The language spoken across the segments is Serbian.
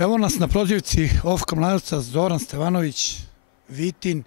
Evo nas na prozivci Ofka Mladenovca, Zoran Stevanović, Vitin,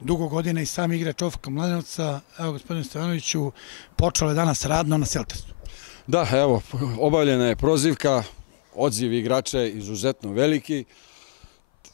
dugo godina i sam igrač Ofka Mladenovca. Evo, gospodine Stevanoviću, počelo je danas radno na Seltestu. Da, evo, obavljena je prozivka, odziv igrača je izuzetno veliki,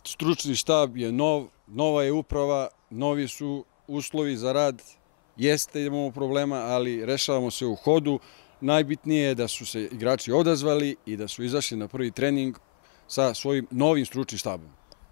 stručni štab je nov, nova je uprava, novi su uslovi za rad, jeste imamo problema, ali rešavamo se u hodu. Najbitnije je da su se igrači odazvali i da su izašli na prvi trening sa svojim novim stručnim štabom.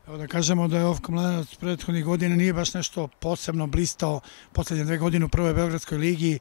Evo da kažemo da je Ofka Mladenovac prethodnih godina nije baš nešto posebno blistao poslednje dve godine u prvoj Beogradskoj ligi.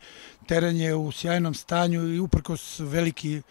Teren je u sjajnom stanju i uprkos veliki,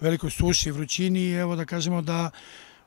velikoj suši i vrućini. Evo da kažemo da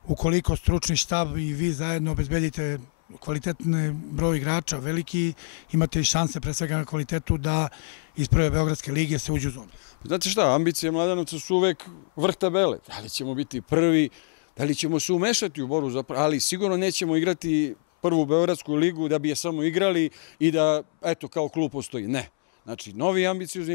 ukoliko stručni štab i vi zajedno obezbedite kvalitetni broj igrača, veliki, imate i šanse pre svega na kvalitetu da iz prve Beogradske lige se uđu u zonu. Znate šta, ambicije Mladenovca su uvek vrh tabele. Da li ćemo biti prvi, da li ćemo se umešati u boru za ali sigurno nećemo igrati prvu Beogradsku ligu da bi je samo igrali i da, eto, kao klub postoji. Ne. Znači, novi ambiciozni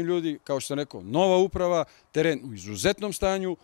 ljudi, kao što sam rekao, nova uprava, teren u izuzetnom stanju,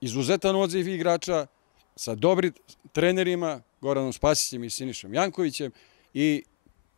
izuzetan odziv igrača, sa dobrim trenerima, Goranom Spasićem i Sinišom Jankovićem i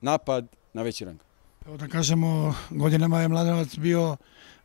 napad na veći rang. Evo da kažemo, godinama je Mladenovac bio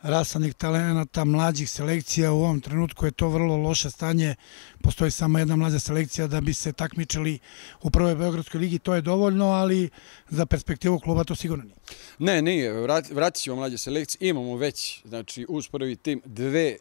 rasadnik talenata, mlađih selekcija. U ovom trenutku je to vrlo loše stanje. Postoji samo jedna mlađa selekcija da bi se takmičili u prvoj Beogradskoj ligi. To je dovoljno, ali za perspektivu kluba to sigurno nije. Ne, nije. Vratit ćemo mlađe selekcije. Imamo već, znači, uz prvi tim dve, e,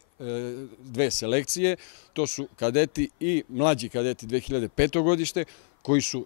dve selekcije. To su kadeti i mlađi kadeti 2005. godište, koji su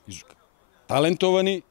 talentovani,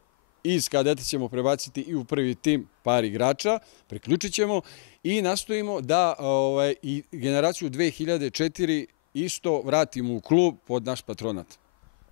iz kadeta ćemo prebaciti i u prvi tim par igrača, priključit ćemo i nastojimo da ovaj, i generaciju 2004 isto vratimo u klub pod naš patronat.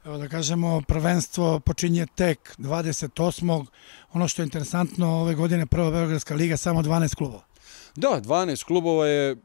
Evo da kažemo, prvenstvo počinje tek 28. Ono što je interesantno, ove godine Prva Beogradska liga samo 12 klubova. Da, 12 klubova je,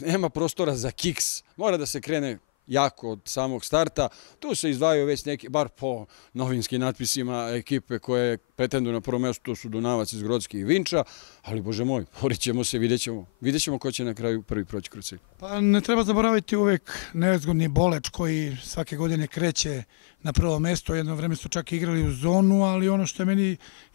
nema prostora za kiks. Mora da se krene jako od samog starta. Tu se izdvajaju već neki, bar po novinskim natpisima, ekipe koje pretenduju na prvo mesto, to su Dunavac iz Grodski i Vinča, ali bože moj, borit ćemo se, vidjet ćemo, ko će na kraju prvi proći kroz cilj. Pa ne treba zaboraviti uvek nevezgodni boleč koji svake godine kreće na prvo mesto, jedno vreme su čak igrali u zonu, ali ono što je meni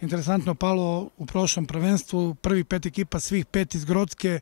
interesantno palo u prošlom prvenstvu, prvi pet ekipa, svih pet iz Grodske,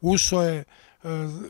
ušao je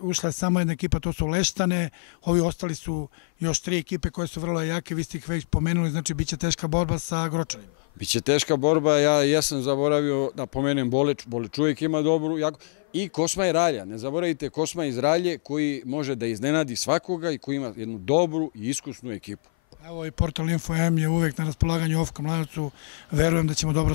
ušla je samo jedna ekipa, to su Leštane, ovi ostali su još tri ekipe koje su vrlo jake, vi ste ih već pomenuli, znači bit će teška borba sa Gročanima. Biće teška borba, ja, ja sam zaboravio da pomenem Boleč, Boleč uvijek ima dobru, jako, i Kosma je Ralja, ne zaboravite Kosma iz Ralje koji može da iznenadi svakoga i koji ima jednu dobru i iskusnu ekipu. Evo i portal Info.m je uvek na raspolaganju Ofka Mladacu, verujem da ćemo dobro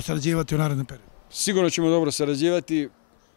sarađivati u narednom periodu. Sigurno ćemo dobro sarađivati,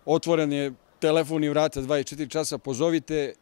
otvoren je telefon i vrata 24 časa, pozovite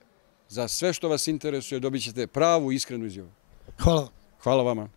za sve što vas interesuje, dobit ćete pravu, iskrenu izjavu. Hvala. Hvala vama.